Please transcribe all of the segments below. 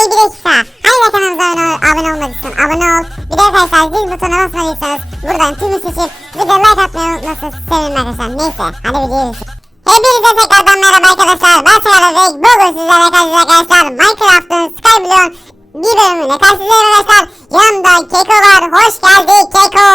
Hey bir dakika. Hangi kanalımıza abone, abone istiyorsun? Abone ol. Bir de arkadaşlar zil butonuna basmadıysanız buradan tümü seçip bir de like atmayı unutmazsanız sevinirim arkadaşlar. Neyse hadi videoya geçelim. Hepinize tekrardan merhaba arkadaşlar. Ben Serhat Bey. Bugün sizlerle karşınızda arkadaşlar Minecraft'ın Skyblock'un bir bölümüne karşınızdayım arkadaşlar. Yanımda Keko var. Hoş geldin Keko.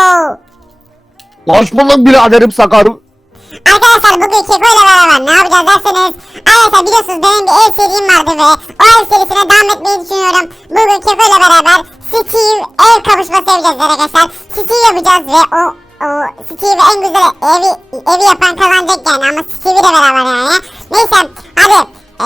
Hoş bulduk biraderim Sakarım. Arkadaşlar bugün Keko ile beraber ne yapacağız derseniz. Arkadaşlar biliyorsunuz benim bir ev serim vardı ve o ev serisine devam etmeyi düşünüyorum. Bugün Keko ile beraber Steve ev kavuşması yapacağız arkadaşlar. Steve yapacağız ve o o Steve en güzel evi evi yapan kazanacak yani ama Steve ile beraber yani. Neyse hadi. Ee,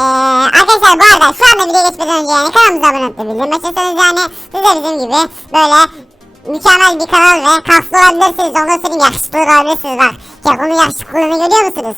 arkadaşlar bu arada şu anda video geçmeden önce yani kanalımıza abone olup bildirim açarsanız yani siz de bizim gibi böyle mükemmel bir kanal ve kaslı olabilirsiniz. Onu söyleyeyim yakışıklı olabilirsiniz bak. Ya onun yakışıklılığını görüyor musunuz?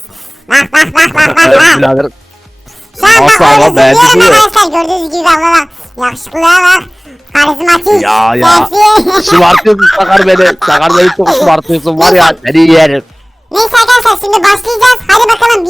Bak bak bak bak bak bak. biraderim. Şu an bak Asla ama beğendi zıplıyorum diyor. arkadaşlar. Gördüğünüz gibi abla bak. Yakışıklığa bak. Karizmatik. Ya ya. Seksi. Şımartıyorsun Sakar beni. Sakar beni çok şımartıyorsun var ya seni yerim. Neyse arkadaşlar şimdi başlayacağız. Hadi bakalım 1,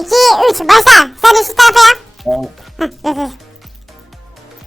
2, 3 başla. Sen şu tarafa yap. Heh, dur, dur.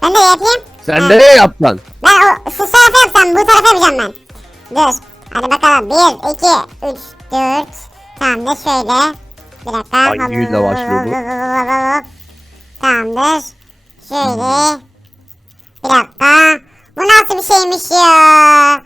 Ben de yapayım. Sen Ha. de ne yaptın? Ben o, şu tarafa yapsam bu tarafa yapacağım ben. Dur. Hadi bakalım. 1, 2, 3, 4. Tamam da şöyle. Bir dakika. Hangi yüzle başlıyor bu? Tamamdır. Şöyle. Bir dakika. Bu nasıl bir şeymiş ya?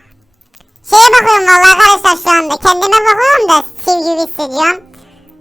Şeye bakıyorum vallahi arkadaşlar şu anda. Kendime bakıyorum da siv gibi hissediyorum.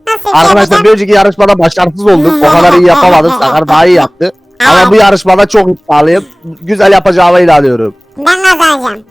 Nasıl bir şey Arkadaşlar yapacağım? bir önceki yarışmada başarısız olduk. O kadar iyi yapamadık. Sakar daha iyi yaptı. Ama bu yarışmada çok iddialıyım. Güzel yapacağıma inanıyorum. Ben kazanacağım.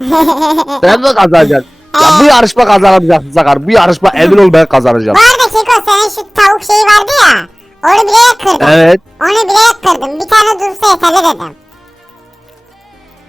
Sen mi kazanacaksın? Ya bu yarışma kazanamayacaksın Sakar. Bu yarışma emin ol ben kazanacağım. Bu arada Keko senin şu tavuk şeyi vardı ya. Onu bilerek kırdım. Evet. Onu bilerek kırdım. Bir tane dursa yeterli dedim.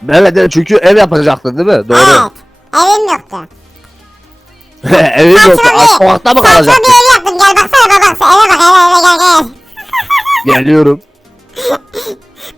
Evet evet, çünkü ev yapacaktın değil mi? Doğru. Evet. Evim yoktu. Evin yok. Saçma bir, Sokakta mı saçma kalacaksın? bir ev yaptım. Gel baksana bak bak. Eve bak eve eve gel gel. Geliyorum.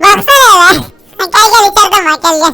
Baksana eve. gel gel içeriden bak gel gel.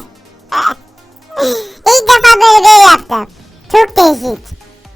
İlk defa böyle bir ev yaptım. Çok değişik.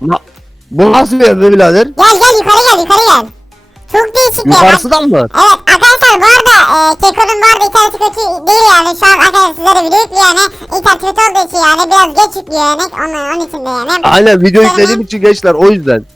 Na- Bu nasıl bir be birader? Gel gel yukarı gel yukarı gel. Çok değişik bir. Yukarısından mı? Evet arkadaşlar bu arada e, Keko'nun bu arada interneti kötü değil yani şu an arkadaşlar sizlere video yüklüyor yani internet kötü olduğu için yani biraz geç yüklüyor yani onun, onun için de yani Aynen video yüklediğim için gençler o yüzden.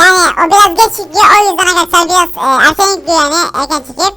yani o biraz geç yüklüyor o yüzden arkadaşlar biraz e, erken yüklüyor yani erken çekip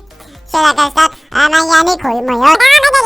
şöyle arkadaşlar hemen yani koymuyor devam edelim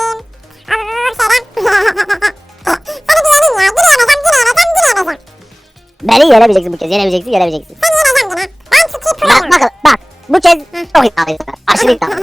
Beni yenemeyeceksin bu kez. Yenemeyeceksin, yenemeyeceksin. Seni yeneceğim yine ben tutayım Bak bak bak. Bu kez çok iddialıyım. Aşırı iddialı.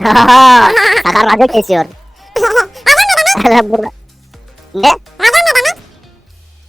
Sakar radyo kesiyor. Burada. Ne?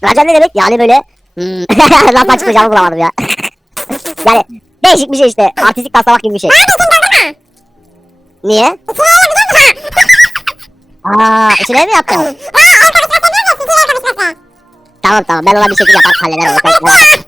Racan ne demek? Yani böyle hmm. laf çıkacağımı bulamadım ya. yani değişik bir şey işte. Artistik taslamak gibi bir şey. Niye? Aa, içine mi yaptın? Tamam tamam ben ona bir şekilde yapar hallederim. Sen-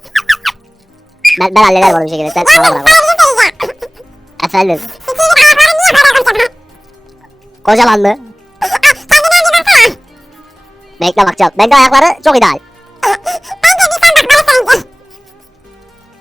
Ben, ben hallederim onu bir şekilde. Sen bana bırak. Efendim. Kocaman mı? Bekle bakacağım. Bence ayakları çok ideal.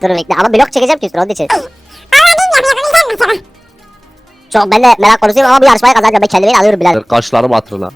Dur bekle ama blok çekeceğim ki üstüne onun için. Çok ben de merak konusuyum ama bu yarışmayı kazanacağım. Ben kendime alıyorum Bilal. Kaşlarım hatırına.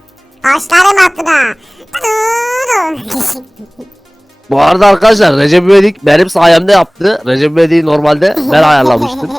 Kaşlarım aklına. Bu arada arkadaşlar Recep İvedik benim sayemde yaptı. Recep İvedik'i normalde ben ayarlamıştım.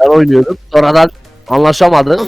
Ben oynuyordum. Sonradan anlaşamadık.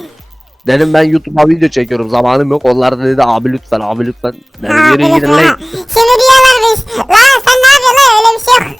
Dedim ben YouTube'a video çekiyorum zamanım yok. Onlar da dedi abi lütfen abi lütfen. Yeri evet gidin lan. Şimdi diyorlarmış. Lan sen ne yapıyorsun lan öyle bir şey yok.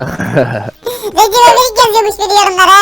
Recep İvedik yazıyormuş bir yorumlara.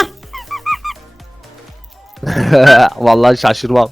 Vallahi şaşırmam.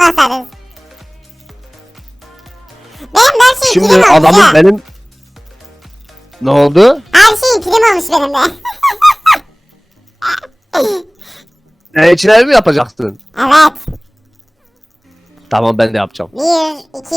Basarız. Benim her şeyim Şimdi film olmuş adamın ya. benim ne oldu? Her şeyim film olmuş benim de. Ne için ev mi yapacaksın? evet. Tamam ben de yapacağım. 1, 2,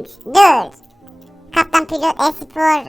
3, 4. Kaptan Pilot Espor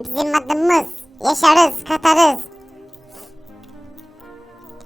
bizim adımız. Yaşarız, katarız.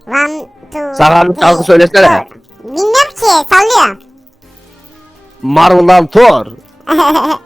One, two, Sakarlık şarkı söylesene. four. Ki, sallıyor. Marvel'dan Thor.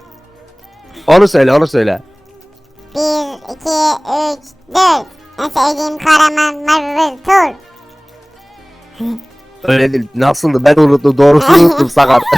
Onu söyle onu söyle. 1, 2, 3, 4. En sevdiğim kahraman Marvel Thor. Öyle değil. Nasıldı? Ben unuttum. Doğrusunu unuttum sakar.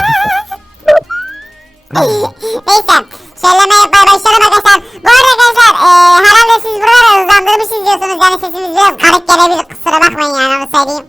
Neyse. Söyleme yapmaya başlayalım arkadaşlar. Bu arada arkadaşlar eee herhalde siz buraları hızlandırmış izliyorsunuz. Yani sesimiz biraz garip gelebilir. Kusura bakmayın yani onu söyleyeyim.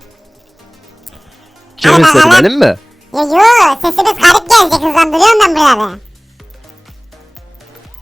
Kimin sesi benim mi? Yo yo sesimiz garip gelecek hızlandırıyorum ben buraları.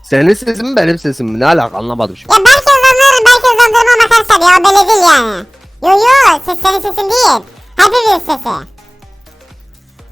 Senin sesin mi benim sesim mi? Ne alaka anlamadım şimdi. Ya belki hızlandırırım belki hızlandırmam arkadaşlar ya belli değil yani. Yo yo ses senin sesin değil. Hepimiz sesi.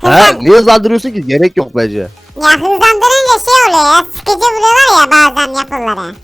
He, Hızlan- niye hızlandırıyorsun ki? Gerek yok bence. Ya hızlandırınca şey oluyor ya sıkıcı buluyorlar ya bazen yapıları.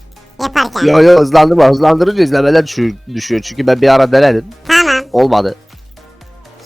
Yaparken. Yo yo hızlandırma. Hızlandırınca izlemeler düşüyor, düşüyor. Çünkü ben bir ara denedim. Tamam. Olmadı.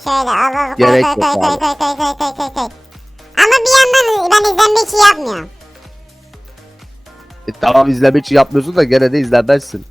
Şöyle al al koy Gerek koy yok koy koy abi. koy koy koy koy koy koy. Ama bir yandan ben izlenme için yapmıyorum. E, tamam izlemek için yapmıyorsun da gene de izlenmezsin.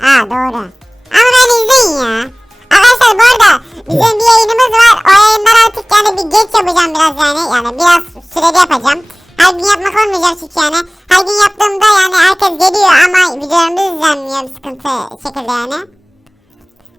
Ha doğru. Ama ben izleyin ya. Arkadaşlar bu arada bizim bir yayınımız var. O yayınlar artık yani bir geç yapacağım biraz yani. Yani biraz süreli yapacağım. Her gün yapmak olmayacak çünkü yani. Her gün yaptığımda yani herkes geliyor ama videolarımız izlenmiyor bir sıkıntı şekilde yani.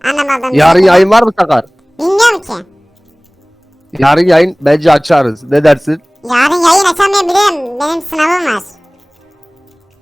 Anlamadım. Yarın yayın var mı Sakar? Bilmiyorum ki. Yarın yayın bence açarız. Ne dersin? Yarın yayın açamayabilirim. Benim sınavım var.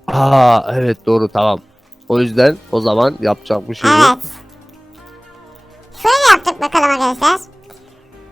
Aa evet doğru tamam. O yüzden o zaman yapacak bir şey yok. Evet. Şöyle yaptık bakalım arkadaşlar.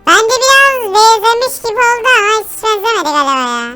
Bence biraz benzemiş gibi oldu ama hiç benzemedi galiba ya.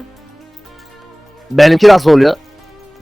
Benimki nasıl oluyor?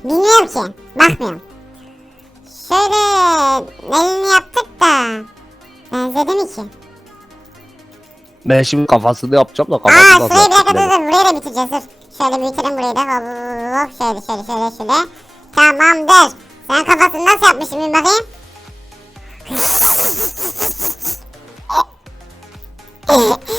Bilmiyorum ki. Bakmıyorum. Şöyle elini yaptık da. Benzedi mi ki? Ben şimdi kafasını yapacağım da Aa kafasını şurayı bir dakika dur dur. Burayı da bitireceğiz dur. Şöyle büyütelim burayı da. Hop. Şöyle şöyle şöyle şöyle. Tamamdır. Sen kafasını nasıl yapmışsın bir bakayım.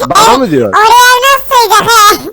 Bana mı diyor? Oraya nasıl sığacak he?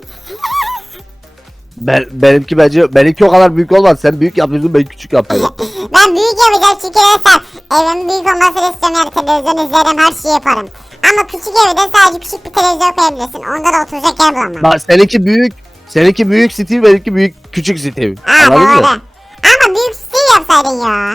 Ben, benimki bence benimki o kadar büyük olmaz. Sen büyük yapıyorsun ben küçük yapıyorum. Ben büyük yapacağım çünkü mesela evimin büyük olmasını istiyorum yani televizyon izlerim her şeyi yaparım. Ama küçük evde sadece küçük bir televizyon koyabilirsin. Onda da oturacak yer bulamam. Bak seninki büyük. Seninki büyük Steve benimki büyük küçük Steve. Ha Anladın doğru. mı? Ama büyük stil yapsaydın ya.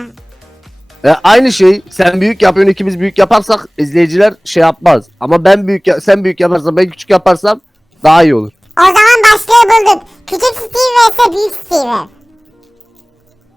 E, aynı şey. Sen büyük yapıyorsun ikimiz büyük yaparsak izleyiciler şey yapmaz. Ama ben büyük ya- sen büyük yaparsan ben küçük yaparsam daha iyi olur. O zaman başlığı bulduk. Küçük Steve vs büyük Steve.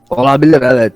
Olabilir evet.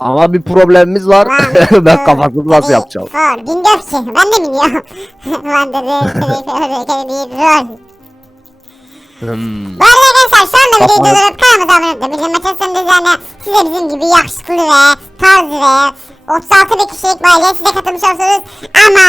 Ama bir problemimiz var. Ben kafasını nasıl yapacağım? Four. Bilmiyorum ki. Ben de bilmiyorum. Four, five, roll. Hmm. Bu arada arkadaşlar şu anda videoyu durdurup kanalımıza abone olup bildirim açarsanız yani siz de bizim gibi yakışıklı ve tarz ve 36 bin kişilik bir aileye siz de katılmış olursunuz ama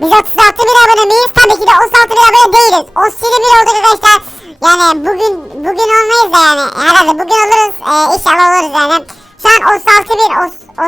biz 36 bin abone miyiz? Tabii ki de 36 bin abone değiliz. 37 bin olduk arkadaşlar. Yani bugün bugün olmayız da yani herhalde bugün oluruz ee, inşallah oluruz yani. Şu an 36 bin,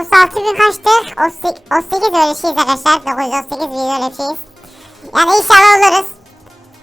36 bin kaçtık? 38 öyle şeyiz arkadaşlar. 938 bin öyle şeyiz. Yani inşallah oluruz.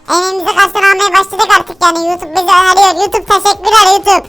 Emeğimizi karşıdan almaya başladık artık yani YouTube bizi öneriyor. YouTube teşekkürler YouTube.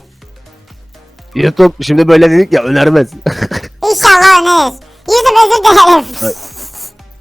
YouTube şimdi böyle dedik ya önermez. İnşallah önerir. YouTube özür dilerim.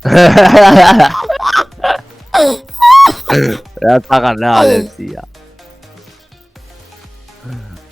ya Sakar ne alemsin ya.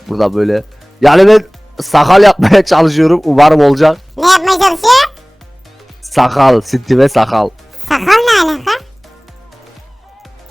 Burada böyle. Yani ben sakal yapmaya çalışıyorum. Umarım olacak. ne yapmaya çalışıyor? Sakal. Steve sakal. Sakal ne alaka?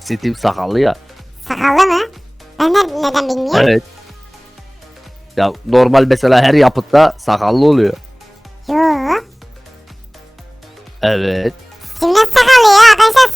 Steve sakallı ya. Sakallı mı? Ben de neden bilmiyorum. Evet. Ya normal mesela her yapıtta sakallı oluyor. Yoo. Evet. Şimdi sakallı ya? Arkadaşlar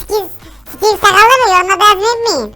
Steve sakallı mı? Yorumlarda yazmayı unutmayın.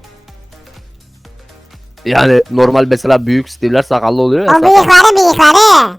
Yani normal mesela büyük Steve'ler sakallı oluyor ya. O sakal. bıyıkları bıyıkları.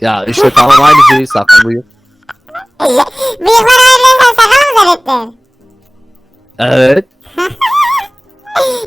Ya işte tamam aynı şey sakal bıyık. bıyıkları sen sakal mı zannettin? Evet.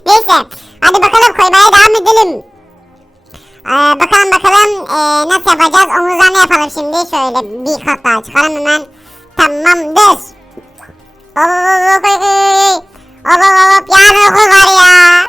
Neyse. Hadi bakalım koymaya devam edelim. Ee, bakalım bakalım ee, nasıl yapacağız? Omuzlarını yapalım şimdi. Şöyle bir kat daha çıkalım hemen. Tamamdır. Hop hop hop hop hop. Hop hop. Yarın okul var ya.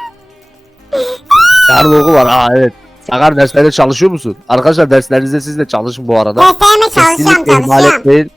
Yarın okul var ha evet. Sakar derslerde çalışıyor musun? Arkadaşlar derslerinizde siz de çalışın bu arada. Derslerime çalışıyorum Kesinlikle ihmal çalışıyorum. etmeyin.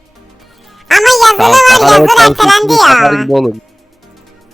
Ama yazılı var Sakar evet yazılı ertelendi çalışıyorsunuz, Sakar ya. gibi olun.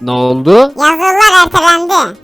Ne oldu? Yazılılar ertelendi.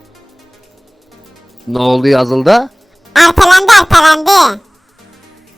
Ne oldu yazıldı? Ertelendi ertelendi.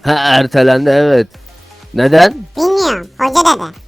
Ha ertelendi evet. Neden? Bilmiyorum. Hoca dedi.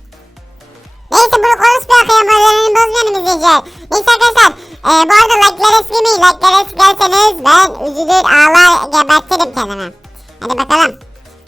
Neyse bunu konuşmaya kıyamalarını bozmayalım izleyiciler. Neyse arkadaşlar. E, bu arada like'lara silmeyin. Like'lara silerseniz ben üzülür ağlar gebertirim kendimi. Hadi bakalım.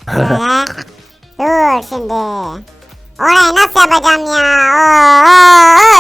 Şöyle. Dur şimdi. Orayı nasıl yapacağım ya?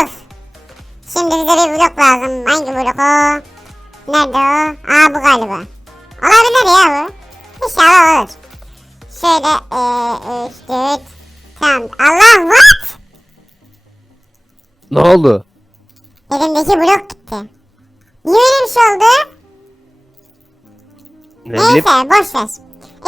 Of. Şimdi bize bir blok lazım. Hangi blok o? Nerede o? Aa bu galiba. Olabilir ya bu. İnşallah olur. Şöyle 3 4 Tamam. Allah what? Ne oldu? Elimdeki blok gitti. Niye öyle bir şey oldu? Ne bileyim. Neyse boş ver.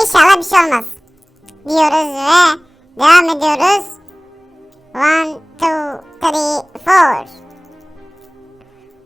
İnşallah bir şey olmaz. Diyoruz ve devam ediyoruz. One, two, three, four.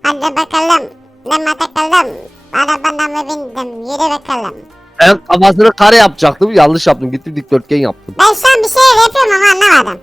Hadi bakalım. Deme takalım. Arabadan mı bindim? Yürü bakalım. Ben kafasını kare yapacaktım. Yanlış yaptım. Gittim dikdörtgen yaptım. Ben şu an bir şeyler yapıyorum ama anlamadım.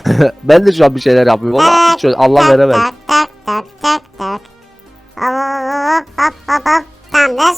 ben de şu an bir şeyler yapıyorum ama şöyle Allah veremez. Tak tak tak tak tak. Hop hop hop hop. Tamamdır.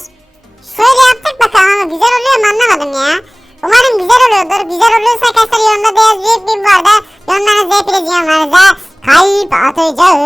Şöyle yaptık bakalım ama güzel oluyor mu anlamadım ya. Umarım güzel oluyordur. Güzel oluyorsa arkadaşlar yorumda da yazıyor. Bir bu arada yorumlarınızı hepiniz yorumlarınıza kalp atacağım.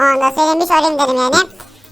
Onu da söylemiş olayım dedim yani.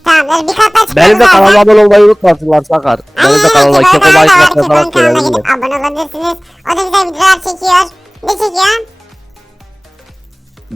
Tamamdır. Bir kat daha çıkıyoruz Benim de kanalıma abone olmayı unutmasınlar Sakar. Benim de kanalıma kanalda var. Bakmadan Keko'nun kanalına söyleyebilirim. gidip abone olabilirsiniz. O da güzel videolar çekiyor. Ne çekiyor?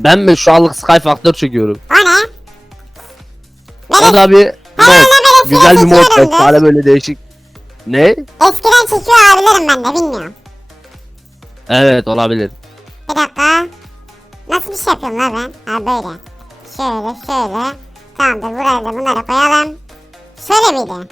Ben mi şu anlık Sky Factor çekiyorum. O ne? O Benim da bir Herhalde mod. böyle Güzel bir mod. çekiyorumdur. Efsane böyle değişik. Ne? Eskiden çekiyor abilerim ben de bilmiyorum. Evet olabilir. Bir dakika. Nasıl bir şey yapıyorum la ben? Ha böyle. Şöyle şöyle. Tamamdır buraya da bunları koyalım. Şöyle miydi?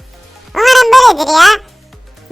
Umarım böyledir ya.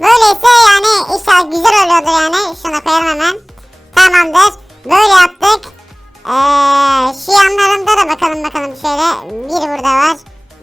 Böyleyse yani inşallah güzel oluyordur yani. Şunu koyalım hemen. Tamamdır. Böyle yaptık. Ee, şu yanlarında da bakalım bakalım şöyle. Bir burada var.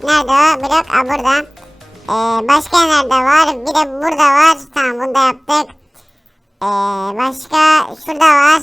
Nerede o? Blok. Aa burada. Ee, başka nerede var? Bir de burada var. Tamam bunu da yaptık. Ee, başka şurada var.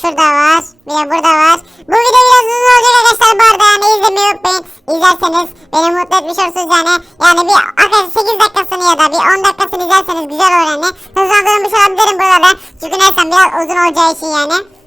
Şurada var. Bir de burada var. Bu video biraz uzun olacak arkadaşlar bu arada yani izlemeyi unutmayın. İzlerseniz beni mutlu etmiş olursunuz yani. Yani bir arkadaşlar 8 dakikasını ya da bir 10 dakikasını izlerseniz güzel olur yani. Hızlandırılmış olabilirim burada. Çünkü neyse biraz uzun olacağı için yani.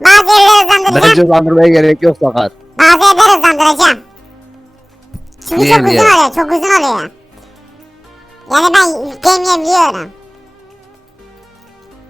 Bazı yerleri hızlandıracağım. Bence hızlandırmaya gerek yok Sakar. Bazı yerleri hızlandıracağım. Çünkü Niye, çok uzun oluyor. Çok uzun oluyor. Yani ben yükleyemeyebiliyorum.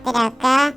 Bir dakika.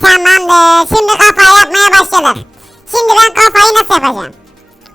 Tamamdır. Şimdi kafayı yapmaya başladık. Şimdi ben kafayı nasıl yapacağım?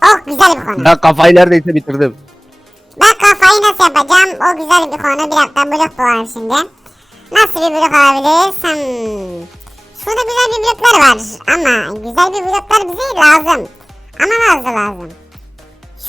Oh güzel bir konu. Ben kafayı neredeyse bitirdim. Ben kafayı nasıl yapacağım? O güzel bir konu. Bir dakika blok bulalım şimdi. Nasıl bir blok alabiliriz? Hmm. Şurada güzel bir bloklar var. Ama güzel bir bloklar bize lazım. Ama lazım lazım.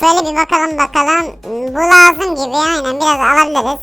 Şöyle bir bakalım bakalım. Bu lazım gibi. Aynen biraz alabiliriz.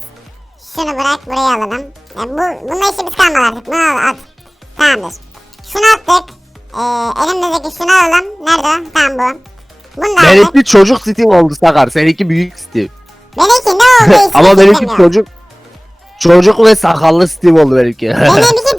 Şunu bırak buraya alalım. Ya bu, bununla işimiz kalmadı artık. Bunu al at. Tamamdır. Şunu attık. Ee, elimizdeki şunu alalım. Nerede o? Tamam bu. Bunu da aldık. Benimki çocuk Steve oldu Sakar. Seninki büyük Steve. Benimki ne oldu? Ama benimki çocuk çocuk ve sakallı Steve oldu benimki. Benimki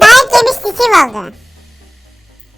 Steve oldu.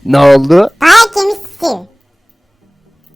ne oldu? Dayak yemiş Steve.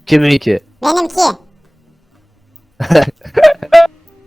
Kiminki? Benimki.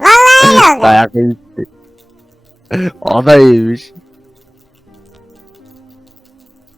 Vallahi öyle oldu. Dayak yemiş. o da iyiymiş.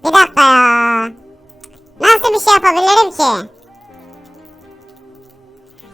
Bir dakika ya. Nasıl bir şey yapabilirim ki?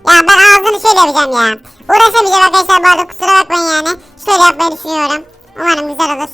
Ya ben ağzını şöyle yapacağım ya. Uğraşamayacağım arkadaşlar bu arada kusura bakmayın yani. Şöyle yapmayı düşünüyorum. Umarım güzel olur.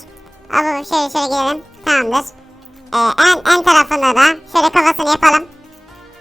Abi şöyle şöyle girelim. Tamamdır. Ee, en, en tarafında da şöyle kafasını yapalım.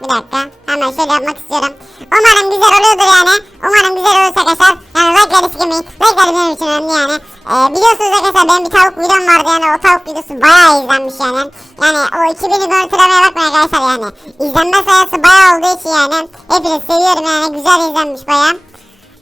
Bir dakika. Hemen şöyle yapmak istiyorum. Umarım güzel oluyordur yani. Umarım güzel olursa arkadaşlar. Yani like'ları sıkmayın. Like'ları benim için önemli yani. Ee, biliyorsunuz arkadaşlar benim bir tavuk videom vardı yani. O tavuk videosu bayağı izlenmiş yani. Yani o 2000'i görüntülemeye bakmayın arkadaşlar yani. İzlenme sayısı bayağı olduğu için yani. Hepinizi seviyorum yani. Güzel izlenmiş bayağı.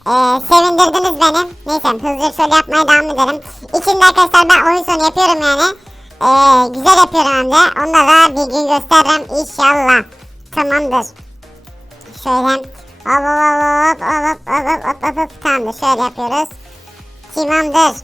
Ee, sevindirdiniz beni. Neyse hızlı şöyle yapmaya devam edelim. İçinde arkadaşlar ben oyun sonu yapıyorum yani. Ee, güzel yapıyorum hem de. Onu da bir gün gösteririm inşallah. Tamamdır. Şöyle hop hop hop hop hop hop hop hop hop tamamdır şöyle yapıyoruz. Tamamdır.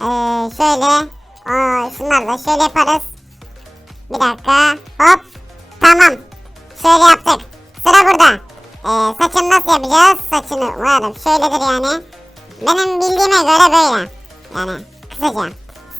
Ee, şöyle aa, şunları şöyle yaparız. Bir dakika hop tamam. Şöyle yaptık. Sıra burada. Ee, saçını nasıl yapacağız? Saçını umarım şöyledir yani. Benim bildiğime göre böyle. Yani kısaca.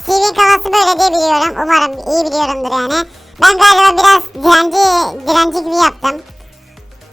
TV kafası böyle diye biliyorum. Umarım iyi biliyorumdur yani. Ben galiba biraz direnci, direnci gibi yaptım.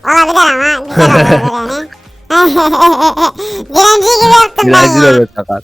Olabilir ama güzel olabilir yani. direnci gibi yaptım ben Dilenci ya. Sakar.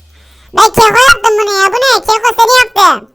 Ben keko yaptım bunu ya. Bu ne? Keko seni yaptım.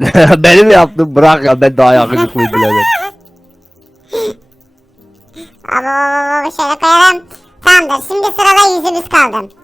Benim yaptım bırak ya ben daha yakışıklıyım bilemedim. Abi şöyle koyalım. Tamamdır. Şimdi sırada yüzümüz kaldı.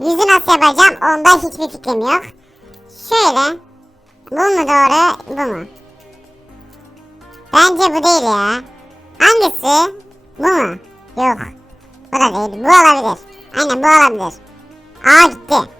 Yüzü nasıl yapacağım? Onda hiçbir fikrim yok. Şöyle. Bu mu doğru? Bu mu? Bence bu değil ya. Hangisi? Bu mu? Yok. Bu da değil. Bu olabilir. Aynen bu olabilir. Aa gitti.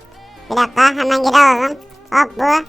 Bir dakika hemen geri alalım. Hop bu.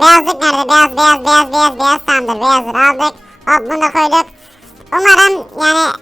Beyazlık nerede? Beyaz beyaz beyaz beyaz beyaz tamamdır. Beyazları aldık. Hop bunu da koyduk. Umarım yani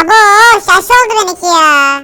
Abo şaş oldu benimki ya.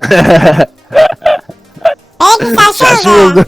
Benimki şaş Şaşı oldu. oldu.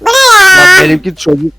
Bu ne ya? Lan benimki çocuk.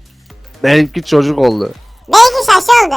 Benimki çocuk oldu. Benimki şaş oldu.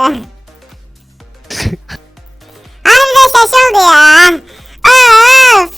Harbiden şaş oldu ya. Of.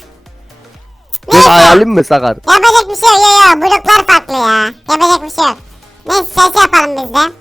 Neyse. hayalim mi Sakar? Yapacak bir şey yok. Yok yok. Bloklar farklı ya. Yapacak bir şey yok. Neyse şaş yapalım biz de.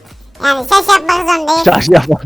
Yani şaş yapmak zorundayız. Şaş yapar.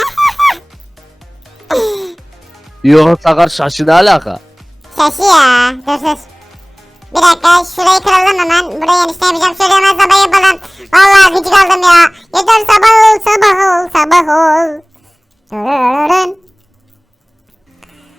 Yok Sakar şaşı ne alaka? Şaşı ya. Dur dur. Bir dakika şurayı kıralım hemen. Buraya enişte yapacağım. Şöyle hemen sabah yapalım. Vallahi gıcık aldım ya. Yeter sabah ol sabah ol sabah ol.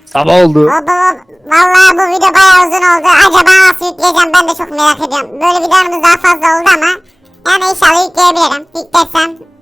Sabah oldu. Hop hop. Vallahi bu video bayağı uzun oldu. Acaba nasıl yükleyeceğim ben de çok merak ediyorum. Böyle videolarımız daha fazla oldu ama. Yani inşallah yükleyebilirim. Yüklersem.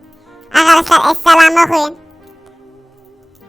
Arkadaşlar Esselam'ı okuyun.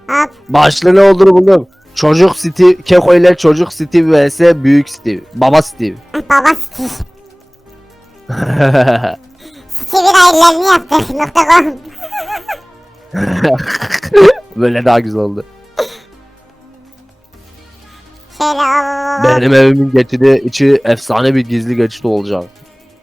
Hop. Başlığı ne olduğunu buldum. Çocuk Steve, Keko ile Çocuk Steve vs Büyük Steve. Baba Steve. Baba Steve. Steve'in ayrılarını yaptık. Nokta com. Böyle daha güzel oldu. Şöyle. Benim evimin geçidi içi efsane bir gizli geçit olacak.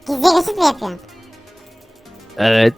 Gizli geçit mi yapıyorsun? Evet.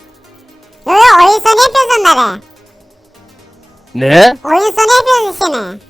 Yo yo oyun sonu yapıyoruz onları. Ne? Oyun sonu yapıyoruz işini.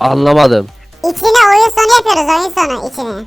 Anlamadım. İçine oyun sonu yapıyoruz oyun sonu içine.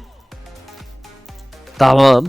Tamam.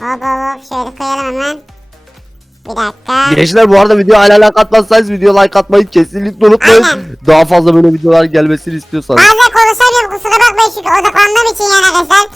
Hop hop hop şöyle koyalım hemen. Bir dakika. Gençler bu arada video hala like atmazsanız video like atmayı kesinlikle unutmayın. Aynen. Daha fazla böyle videolar gelmesini istiyorsanız. Bazen konuşamıyorum kusura bakmayın çünkü odaklandığım için yani arkadaşlar.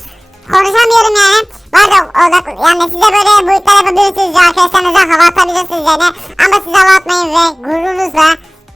Konuşamıyorum yani. Bazen odak yani size böyle boyutlar yapabilirsiniz arkadaşlarınıza hava atabilirsiniz yani. Ama siz hava atmayın ve gururunuzla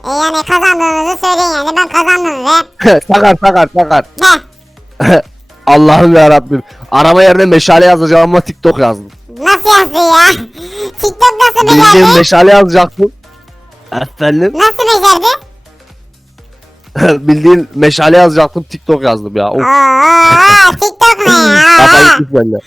e, yani kazandığınızı söyleyin yani. Ben kazandım ve sakar sakar sakar. ne? Allah'ım ya Rabbim. Arama yerine meşale yazacağım ama TikTok yazdım. Nasıl yazdı ya? TikTok nasıl becerdi? meşale yazacaktım. Efendim? Nasıl becerdi? Bildiğin meşale yazacaktım TikTok yazdım ya. Of, Ooo TikTok ne ya? kafa gitmiş bende.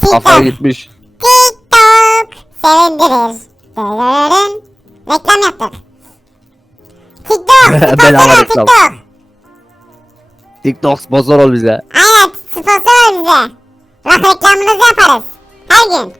Kafa TikTok. gitmiş. TikTok sevindirir. Dırırırın. Reklam yaptık. TikTok. Bedava Sponsor ol reklam. TikTok. TikTok sponsor ol bize. Aynen sponsor ol bize. Bak reklamınızı yaparız. Her gün.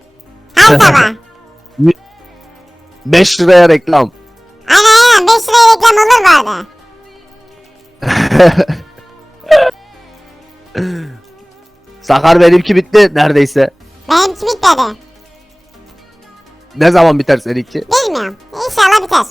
Her sabah. 5 liraya reklam. Aynen aynen 5 liraya reklam olur bu arada. Sakar benimki bitti neredeyse. Benimki bitmedi. Ne zaman biter seninki? Bilmiyorum. İnşallah biter.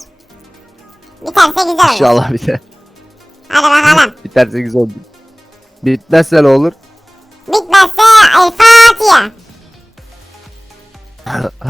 Biterse güzel olur. İnşallah biter. Hadi bakalım. Biterse güzel olur. Bitmezse ne olur? Bitmezse El Fatiha.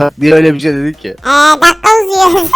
Niye öyle bir şey dedin ki? Ee, dakika uzuyor.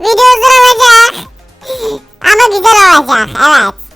Video uzun olacak. Ama güzel olacak. Evet.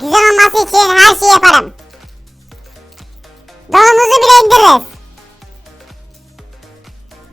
Güzel olması için her şeyi yaparım. Donumuzu bile indiririz.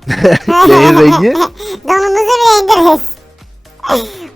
Neyin rengi? Donumuzu bile indiririz.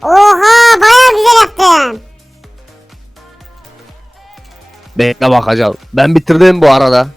Oha baya güzel yaptın. Bekle bakacağım. Ben bitirdim bu arada.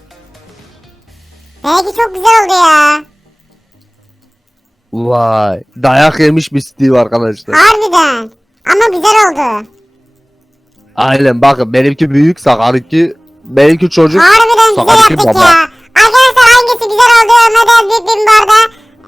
Belki çok güzel oldu ya. Vay. Dayak yemiş bir Steve arkadaşlar. Harbiden. Ama güzel oldu. Aynen bakın benimki büyük Sakar'ınki benimki çocuk Harbiden güzel Sakar'ınki yaptık baba. ya. Arkadaşlar hangisi güzel oldu büyük bir bu arada.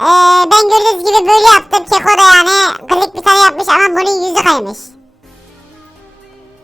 Ee, ben gördüğünüz gibi böyle yaptım. Keko da yani klik bir tane yapmış ama bunun yüzü kaymış.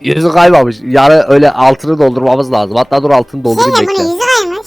Yüzü kaymamış. Yani öyle altını doldurmamız lazım. Hatta dur altını Şey doldurayım ya bekle. bunun yüzü kaymış.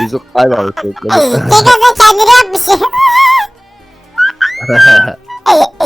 Yüzü kaymamış. Keko da kendini yapmış.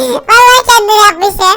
Vallahi kendini yapmış ya.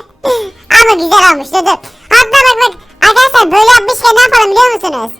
Ama güzel olmuş dur dur. Hatta bak bak arkadaşlar böyle yapmışken ne yapalım biliyor musunuz?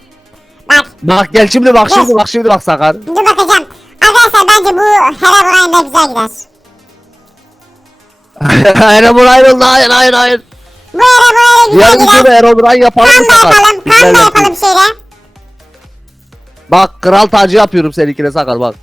Bak bak gel şimdi bak şimdi bak şimdi bak Sakar. dur bakacağım. Arkadaşlar bence bu Herobrine'da güzel gider. Hayır bu hayır oldu hayır hayır hayır. Bu Herobrine'da güzel Diğer gider. videoda Aerobrine yapalım Kan mı da Sakar? yapalım, kan da yapalım şöyle. Bak kral tacı yapıyorum seninkine Sakar bak.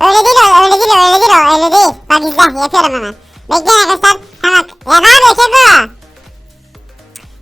Öyle değil o, öyle değil o, öyle değil o, öyle değil. Bak izle, yapıyorum hemen. Bekleyin arkadaşlar. Hemen. Ya ne yapıyor Keko?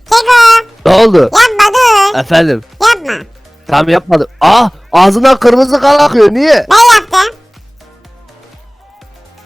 Keko, Ne oldu? yapma dur. Efendim. Yapma. Tam yapmadım. Ah ağzından kırmızı kan akıyor. Niye? Ben yaptım.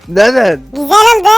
Neden? Güzel oldu.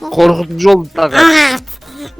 Korkutucu oldu Sakar. Evet.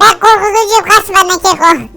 Ben korkutucuyum kaç benden Keko.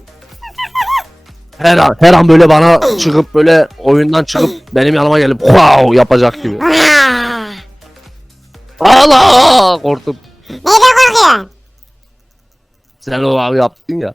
Her an, her an böyle bana çıkıp böyle oyundan çıkıp benim yanıma gelip wow yapacak gibi. Allah korktum. Neyden korkuyorsun? Sen o abi yaptın ya.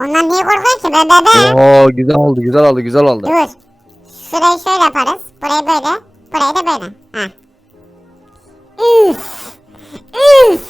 Ondan niye korkuyorsun ki? Ben bebeğim. Oo güzel oldu güzel oldu güzel oldu. Dur. Şurayı şöyle yaparız. Burayı böyle. Burayı da böyle. Ha. Üf. Üf.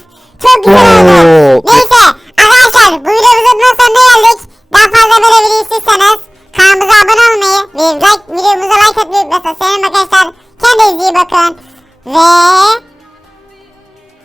Çok güzel oldu. Oo. Neyse arkadaşlar bu videomuzun sonuna geldik. Daha fazla böyle video istiyorsanız kanalımıza abone olmayı ve like, videomuza like atmayı unutmayın. Senin arkadaşlar kendinize iyi bakın. Ve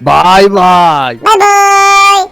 Bye bye. bay bay.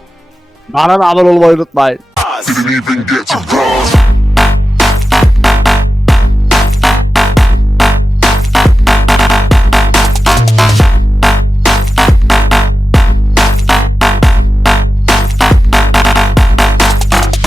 Bana da abone olmayı unutmayın.